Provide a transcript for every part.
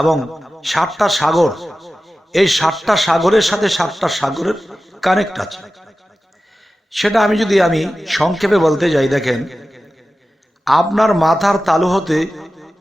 এবং সাতটা সাগর। এই সাতটা সাগরের সাথে সাতটা সাগরের কানেক্ট আছে। সেটা আমি যদি আমি সংক্ষেপে বলতে যাই, দেখেন, আপনার মাথার তালু হতে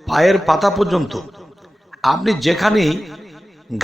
পায়ের পাতা পর্যন্ত আপনি যেখানেই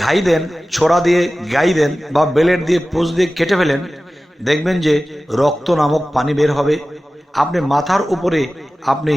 ঘাই দেন, ছোড়া দিয়ে গাই দেন বা বেলেট দিয়ে পোষ দিয়ে কেটে ফেলেন, দেখবেন যে রক্ত নামক পানি বের হবে। আপনি মাথার উপরে আপনি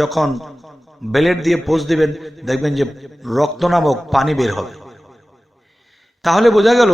যখন বেলেট দিয়ে পোষ দিবেন, দেখবেন যে রক্ত নামক পানি বের হবে। তাহলে বোঝা গেল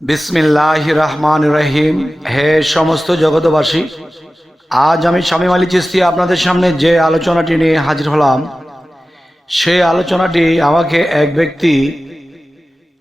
বিসমিল্লাহ রহমান রহিম। হে সমস্ত জগতবাসী আজ আমি স্বামী আলী চিস্তি আপনাদের সামনে যে আলোচনাটি নিয়ে হাজির হলাম সেই আলোচনাটি আমাকে এক ব্যক্তি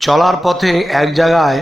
চলার পথে এক জায়গায়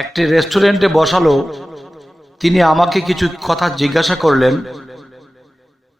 একটি রেস্টুরেন্টে বসালো, তিনি আমাকে কিছু কথা জিজ্ঞাসা করলেন।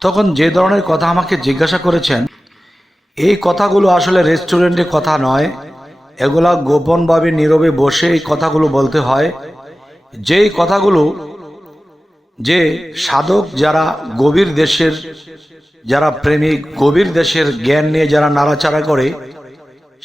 তখন যে ধরনের কথা আমাকে জিজ্ঞাসা করেছেন, এই কথাগুলো আসলে রেস্টুরেন্টে কথা নয়, এগুলা গোপনভাবে নীরবে বসে এই কথাগুলো বলতে হয়। যেই কথাগুলো যে সাধক যারা গভীর দেশের, যারা প্রেমিক গভীর দেশের জ্ঞান নিয়ে যারা নাড়াচাড়া করে,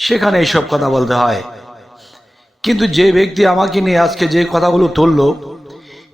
সেখানে এইসব কথা বলতে হয়। কিন্তু যে ব্যক্তি আমাকে নিয়ে আজকে যে কথাগুলো তুলল,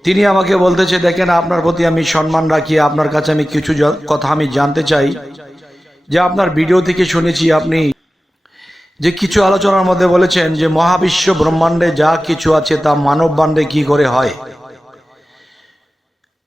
তিনি আমাকে বলতেছে, দেখেন, আপনার প্রতি আমি সম্মান রাখি, আপনার কাছে আমি কিছু কথা আমি জানতে চাই। যে আপনার ভিডিও থেকে শুনেছি আপনি যে কিছু আলোচনার মধ্যে বলেছেন যে, মহাবিশ্ব ব্রহ্মাণ্ডে যা কিছু আছে তা মানব বাণ্ডে কি করে হয়?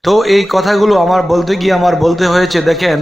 তো এই কথাগুলো আমার বলতে গিয়ে আমার বলতে হয়েছে, দেখেন,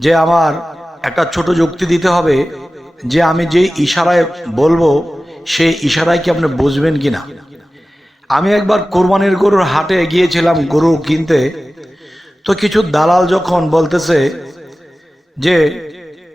যে আমার একটা ছোট যুক্তি দিতে হবে, যে আমি যে ইশারায় বলব সেই ইশারায় কি আপনি বুঝবেন কি না আমি একবার কোরবানির গরুর হাটে গিয়েছিলাম গরু কিনতে। তো কিছু দালাল যখন বলতেছে যে,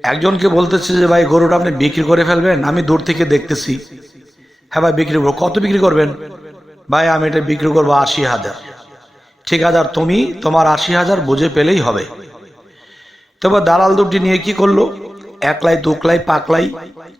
একজনকে বলতেছে যে, ভাই, গরুটা আপনি বিক্রি করে ফেলবেন, আমি দূর থেকে দেখতেছি। হ্যাঁ ভাই, বিক্রি করব। কত বিক্রি করবেন? ভাই, আমি এটা বিক্রি করব আশি হাজার। ঠিক হাজার তুমি তোমার আশি হাজার বুঝে পেলেই হবে। তবে দালাল দুটি নিয়ে কি করল? একলাই, দুকলাই, পাকলাই,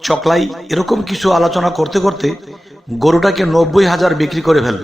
চকলাই এরকম কিছু আলোচনা করতে করতে গরুটাকে নব্বই হাজার বিক্রি করে ফেলল।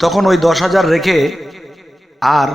তখন ওই দশ হাজার রেখে আর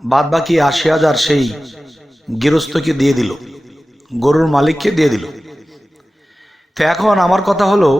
বাদ বাকি আশি হাজার সেই গৃহস্থকে দিয়ে দিল, গরুর মালিককে দিয়ে দিল। তো এখন আমার কথা হলো,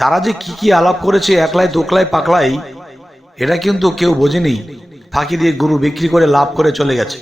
তারা যে কি কি আলাপ করেছে একলাই, দোকলাই, পাকলাই, এটা কিন্তু কেউ বোঝেনি। ফাঁকি দিয়ে গরু বিক্রি করে লাভ করে চলে গেছে।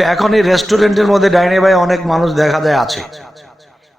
তো এখন এই রেস্টুরেন্টের মধ্যে ডাইনে বাই অনেক মানুষ দেখা যায় আছে।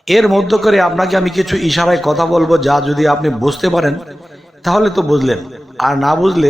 এর মধ্য করে আপনাকে আমি কিছু ইশারায় কথা বলব যা যদি আপনি বুঝতে পারেন, তাহলে তো বুঝলেন। আর না বুঝলে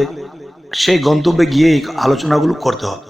সেই গন্তব্যে গিয়েই আলোচনাগুলো করতে হবে।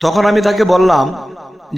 তখন আমি তাকে বললাম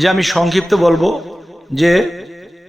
যে, আমি সংক্ষিপ্ত বলব যে,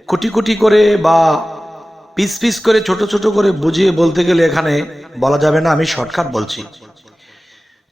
কোটি কোটি করে বা পিস পিস করে ছোট ছোট করে বুঝিয়ে বলতে গেলে এখানে বলা যাবে না, আমি শর্টকাট বলছি।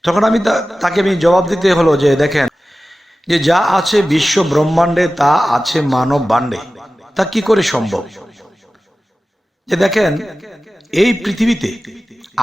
তখন আমি তাকে আমি জবাব দিতে হলো যে, দেখেন যে যা আছে বিশ্ব ব্রহ্মাণ্ডে, তা আছে মানব বাণ্ডে। তা কি করে সম্ভব? যে দেখেন, এই পৃথিবীতে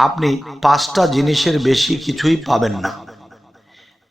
আপনি পাঁচটা জিনিসের বেশি কিছুই পাবেন না।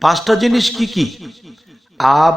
পাঁচটা জিনিস কি কি? আব,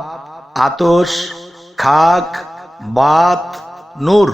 আতস, খাক, বাত, নূর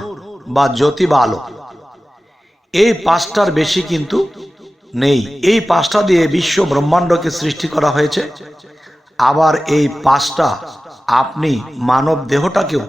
বা জ্যোতি বা আলো এই পাঁচটার বেশি কিন্তু নেই। এই পাঁচটা দিয়ে বিশ্ব ব্রহ্মাণ্ডকে সৃষ্টি করা হয়েছে। আবার এই পাঁচটা আপনি মানব দেহটাকেও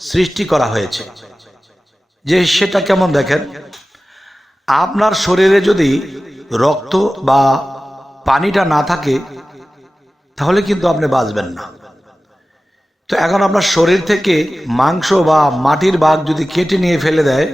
সৃষ্টি করা হয়েছে। যে সেটা কেমন দেখেন? আপনার শরীরে যদি রক্ত বা পানিটা না থাকে, তাহলে কিন্তু আপনি বাঁচবেন না। তো এখন আপনার শরীর থেকে মাংস বা মাটির বাঘ যদি কেটে নিয়ে ফেলে দেয়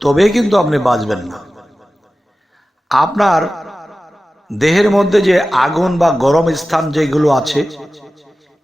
তবে কিন্তু আপনি বাঁচবেন না। আপনার দেহের মধ্যে যে আগুন বা গরম স্থান যেগুলো আছে,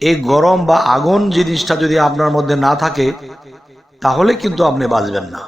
এই গরম বা আগুন জিনিসটা যদি আপনার মধ্যে না থাকে, তাহলে কিন্তু আপনি বাঁচবেন না।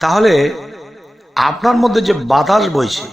তাহলে আপনার মধ্যে যে বাতাস বইছে,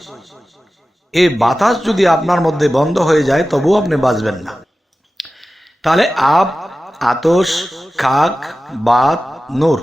এই বাতাস যদি আপনার মধ্যে বন্ধ হয়ে যায়, তবুও আপনি বাঁচবেন না। তাহলে আপ আতস, খাক, বাত, নূর,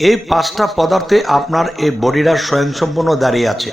এই পাঁচটা পদার্থে আপনার এই বডিটা স্বয়ংসম্পূর্ণ দাঁড়িয়ে আছে।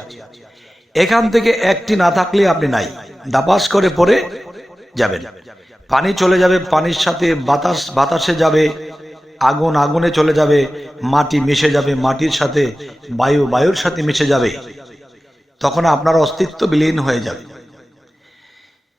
এখান থেকে একটি না থাকলে আপনি নাই। দাপাস করে পরে যাবেন। পানি চলে যাবে, পানির সাথে বাতাস, বাতাসে যাবে, আগুন আগুনে চলে যাবে, মাটি মিশে যাবে, মাটির সাথে বায়ু, বায়ুর সাথে মিশে যাবে। তখন আপনার অস্তিত্ব বিলীন হয়ে যাবে।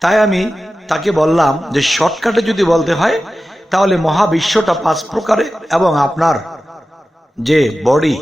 তাই আমি তাকে বললাম যে শর্টকাটে যদি বলতে হয়, তাহলে মহাবিশ্বটা পাঁচ প্রকারে এবং আপনার যে বডি,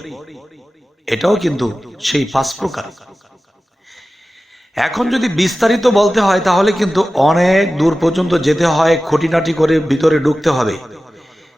এটাও কিন্তু সেই পাঁচ প্রকার। এখন যদি বিস্তারিত বলতে হয়, তাহলে কিন্তু অনেক দূর পর্যন্ত যেতে হয়, খুঁটিনাটি করে ভিতরে ঢুকতে হবে।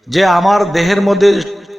যে আমার দেহের মধ্যে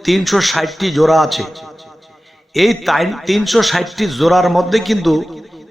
তিনশো ষাটটি জোড়া আছে। এই তিনশো ষাটটি জোড়ার মধ্যে কিন্তু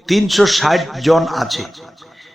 তিনশো ষাট জন আছে।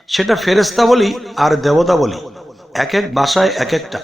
সেটা ফেরেস্তা বলি আর দেবতা বলি। এক এক বাসায় এক একটা।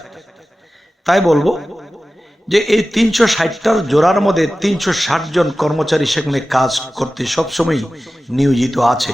তাই বলব যে এই তিনশো ষাটটার জোড়ার মধ্যে তিনশো ষাট জন কর্মচারী সেখানে কাজ করতে সবসময় নিয়োজিত আছে।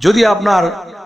যদি আপনার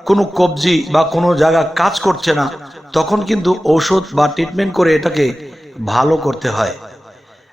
কোনো কবজি বা কোনো জায়গা কাজ করছে না, তখন কিন্তু ঔষধ বা ট্রিটমেন্ট করে এটাকে ভালো করতে হয়।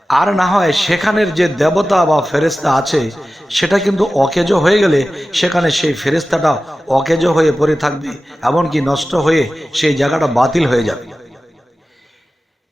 আর না হয় সেখানের যে দেবতা বা ফেরেস্তা আছে, সেটা কিন্তু অকেজ হয়ে গেলে সেখানে সেই ফেরেস্তাটা অকেজ হয়ে পড়ে থাকবে, এমনকি নষ্ট হয়ে সেই জায়গাটা বাতিল হয়ে যাবে।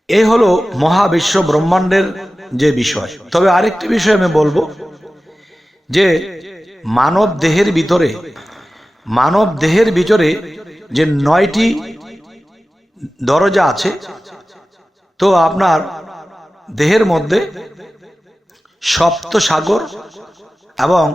এই হলো মহাবিশ্ব ব্রহ্মাণ্ডের যে বিষয়। তবে আরেকটি বিষয় আমি বলব, যে মানব দেহের ভিতরে, মানব দেহের ভিতরে যে নয়টি দরজা আছে, তো আপনার দেহের মধ্যে সপ্ত সাগর এবং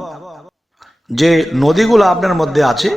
যে নদীগুলো আপনার মধ্যে আছে,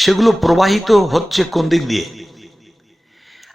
সেগুলো প্রবাহিত হচ্ছে কোন দিক দিয়ে?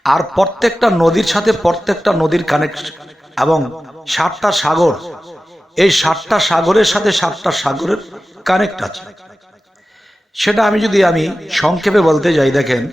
আর প্রত্যেকটা নদীর সাথে প্রত্যেকটা নদীর কানেক্ট এবং সাতটা সাগর। এই সাতটা সাগরের সাথে সাতটা সাগরের কানেক্ট আছে। সেটা আমি যদি আমি সংক্ষেপে বলতে যাই, দেখেন,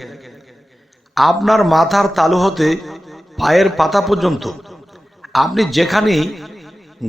আপনার মাথার তালু হতে পায়ের পাতা পর্যন্ত আপনি যেখানেই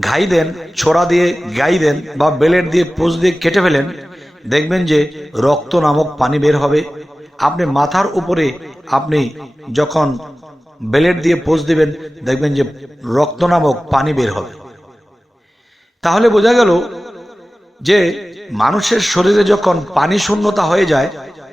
ঘাই দেন, ছোড়া দিয়ে গাই দেন বা বেলেট দিয়ে পোজ দিয়ে কেটে ফেলেন, দেখবেন যে রক্ত নামক পানি বের হবে। আপনি মাথার উপরে আপনি যখন বেলেট দিয়ে পোজ দিবেন, দেখবেন যে রক্ত নামক পানি বের হবে। তাহলে বোঝা গেল যে মানুষের শরীরে যখন পানি শূন্যতা হয়ে যায়,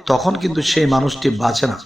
তখন কিন্তু সেই মানুষটি বাঁচে না।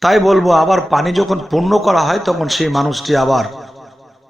তাই বলব, আবার পানি যখন পূর্ণ করা হয়, তখন সেই মানুষটি আবার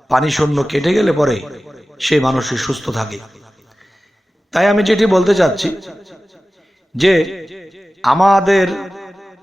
পানি শূন্য কেটে গেলে পরে সেই মানুষটি সুস্থ থাকে। তাই আমি যেটি বলতে চাচ্ছি যে আমাদের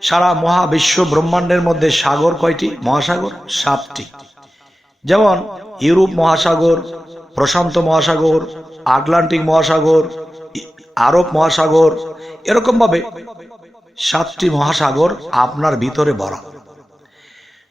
সারা মহাবিশ্ব ব্রহ্মাণ্ডের মধ্যে সাগর কয়টি? মহাসাগর? সাতটি। যেমন ইউরোপ মহাসাগর, প্রশান্ত মহাসাগর, আটলান্টিক মহাসাগর, আরব মহাসাগর এরকম ভাবে সাতটি মহাসাগর আপনার ভিতরে ভরা।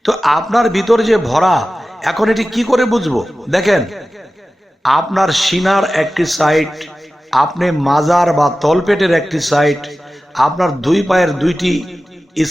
তো আপনার ভিতরে যে ভরা, এখন এটি কি করে বুঝব? দেখেন, আপনার সিনার একটি সাইড আপনি মাজার বা তলপেটের একটি সাইড আপনার দুই পায়ের দুইটি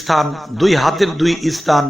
স্থান, দুই হাতের দুই স্থান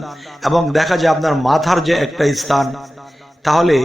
এবং দেখা যায় আপনার মাথার যে একটা স্থান, তাহলে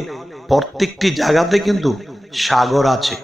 প্রত্যেকটি জায়গাতে কিন্তু সাগর আছে।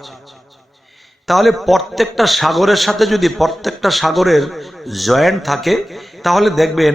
তাহলে প্রত্যেকটা সাগরের সাথে যদি প্রত্যেকটা সাগরের জয়েন্ট থাকে, তাহলে দেখবেন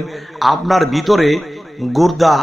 আপনার ভিতরে গুর্দা,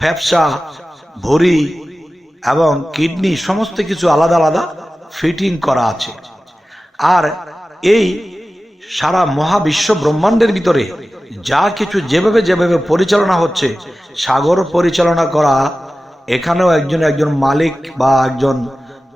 ফ্যাপসা ভরি এবং কিডনি সমস্ত কিছু আলাদা আলাদা ফিটিং করা আছে। আর এই সারা মহাবিশ্ব ব্রহ্মাণ্ডের ভিতরে যা কিছু যেভাবে যেভাবে পরিচালনা হচ্ছে, সাগর পরিচালনা করা, এখানেও একজন একজন মালিক বা একজন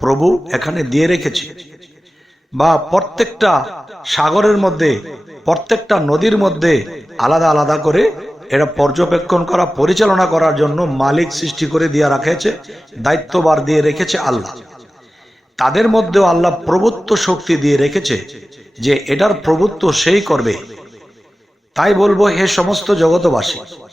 প্রভু এখানে দিয়ে রেখেছে। বা প্রত্যেকটা সাগরের মধ্যে, প্রত্যেকটা নদীর মধ্যে আলাদা আলাদা করে এটা পর্যবেক্ষণ করা, পরিচালনা করার জন্য মালিক সৃষ্টি করে দিয়ে রাখেছে দায়িত্ববার দিয়ে রেখেছে আল্লাহ। তাদের মধ্যেও আল্লাহ প্রভুত্ব শক্তি দিয়ে রেখেছে যে এটার প্রভুত্ব সেই করবে। তাই বলব, হে সমস্ত জগতবাসী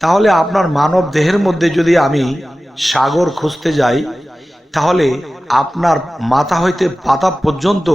তাহলে আপনার মানব দেহের মধ্যে যদি আমি সাগর খুঁজতে যাই, তাহলে আপনার মাথা হইতে পাতা পর্যন্ত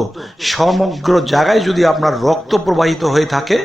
সমগ্র জায়গায় যদি আপনার রক্ত প্রবাহিত হয়ে থাকে,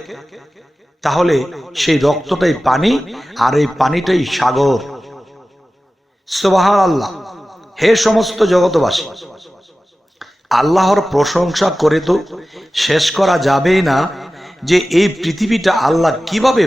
তাহলে সেই রক্তটাই পানি আর এই পানিটাই সাগর। সোবাহান আল্লাহ হে সমস্ত জগতবাসী আল্লাহর প্রশংসা করে তো শেষ করা যাবেই না যে এই পৃথিবীটা আল্লাহ কীভাবে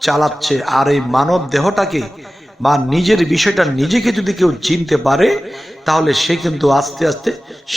চালাচ্ছে আর এই মানব দেহটাকে বা নিজের বিষয়টা নিজেকে যদি কেউ চিনতে পারে, তাহলে সে কিন্তু আস্তে আস্তে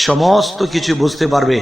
সমস্ত কিছু বুঝতে পারবে।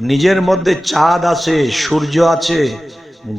নিজের মধ্যে চাঁদ আছে, সূর্য আছে,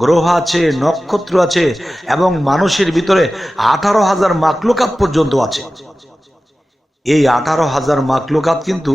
গ্রহ আছে, নক্ষত্র আছে এবং মানুষের ভিতরে আঠারো হাজার মাকলুকাত পর্যন্ত আছে। এই আঠারো হাজার মাকলুকাত কিন্তু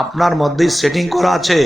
আপনার মধ্যেই সেটিং করা আছে।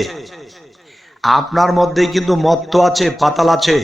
আপনার মধ্যেই কিন্তু মত্ত আছে, পাতাল আছে,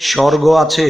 স্বর্গ আছে।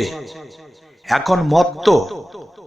এখন মত্ত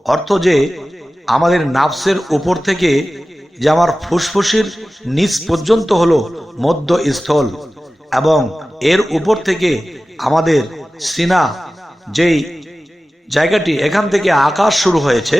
অর্থ যে আমাদের নাফসের উপর থেকে যে আমার ফুসফুসির নিচ পর্যন্ত হলো মধ্য স্থল এবং এর উপর থেকে আমাদের সিনা যেই জায়গাটি এখান থেকে আকাশ শুরু হয়েছে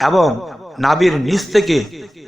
এবং নাবির নিচ থেকে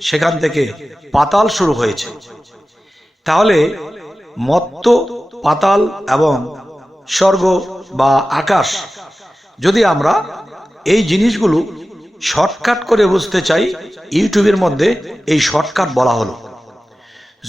সেখান থেকে পাতাল শুরু হয়েছে। তাহলে মত্ত, পাতাল এবং স্বর্গ বা আকাশ, যদি আমরা এই জিনিসগুলো শর্টকাট করে বুঝতে চাই, ইউটিউবের মধ্যে এই শর্টকাট বলা হলো।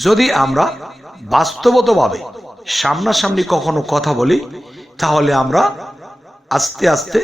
যদি আমরা বাস্তবতভাবে সামনাসামনি কখনো কথা বলি, তাহলে আমরা আস্তে আস্তে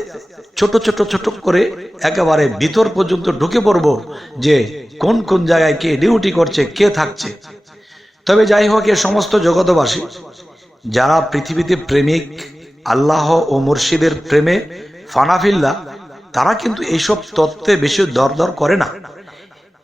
ছোট ছোট ছোট করে একেবারে ভিতর পর্যন্ত ঢুকে পড়ব যে কোন কোন জায়গায় কে ডিউটি করছে, কে থাকছে। তবে যাই হোক, এ সমস্ত জগতবাসী যারা পৃথিবীতে প্রেমিক, আল্লাহ ও মুর্শিদের প্রেমে ফানাফিল্লা তারা কিন্তু এইসব তত্ত্বে বেশি দরদর করে না।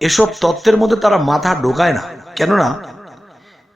এসব তত্ত্বের মধ্যে তারা মাথা ঢোকায় না। কেননা,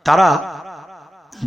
তারা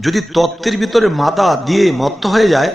যদি তত্ত্বের ভিতরে মাথা দিয়ে মত্ত হয়ে যায়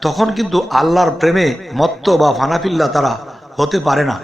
তখন কিন্তু আল্লাহর প্রেমে মত্ত বা ফানাফিল্লা তারা হতে পারে না।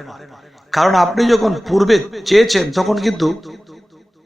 কারণ আপনি যখন পূর্বে চেয়েছেন, তখন কিন্তু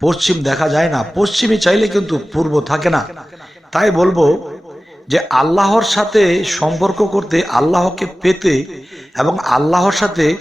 পশ্চিম দেখা যায় না। পশ্চিমে চাইলে কিন্তু পূর্ব থাকে না। তাই বলব যে আল্লাহর সাথে সম্পর্ক করতে আল্লাহকে পেতে এবং আল্লাহর সাথে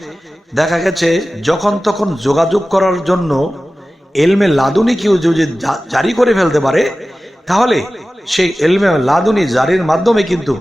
দেখা গেছে যখন তখন যোগাযোগ করার জন্য এলমে লাদুনি কেউ যদি জারি করে ফেলতে পারে, তাহলে সেই এলমে লাদুনি জারির মাধ্যমে কিন্তু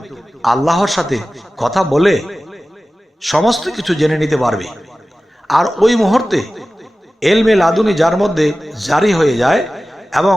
আল্লাহর সাথে কথা বলে সমস্ত কিছু জেনে নিতে পারবে। আর ওই মুহূর্তে এলমে লাদুনি যার মধ্যে জারি হয়ে যায় এবং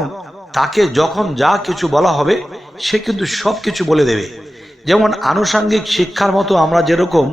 তাকে যখন যা কিছু বলা হবে, সে কিন্তু সব কিছু বলে দেবে। যেমন আনুষাঙ্গিক শিক্ষার মতো আমরা যেরকম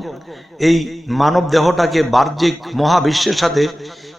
এই মানব দেহটাকে বাহ্যিক মহাবিশ্বের সাথে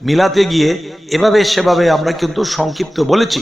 মিলাতে গিয়ে এভাবে সেভাবে আমরা কিন্তু সংক্ষিপ্ত বলেছি।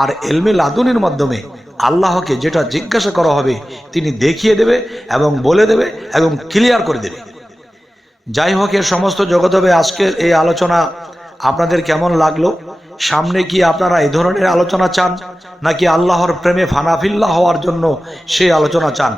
আর এলমে লাদুনির মাধ্যমে আল্লাহকে যেটা জিজ্ঞাসা করা হবে, তিনি দেখিয়ে দেবে এবং বলে দেবে এবং ক্লিয়ার করে দেবে। যাই হোক এর সমস্ত জগতবে হবে আজকের এই আলোচনা আপনাদের কেমন লাগল? সামনে কি আপনারা এই ধরনের আলোচনা চান? নাকি আল্লাহর প্রেমে ফানাফিল্লা হওয়ার জন্য সেই আলোচনা চান?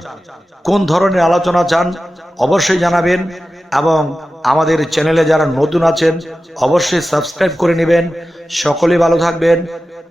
কোন ধরনের আলোচনা চান? অবশ্যই জানাবেন এবং আমাদের চ্যানেলে যারা নতুন আছেন, অবশ্যই সাবস্ক্রাইব করে নেবেন। সকলে ভালো থাকবেন।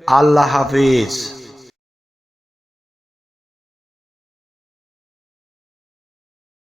আল্লাহ হাফিজ।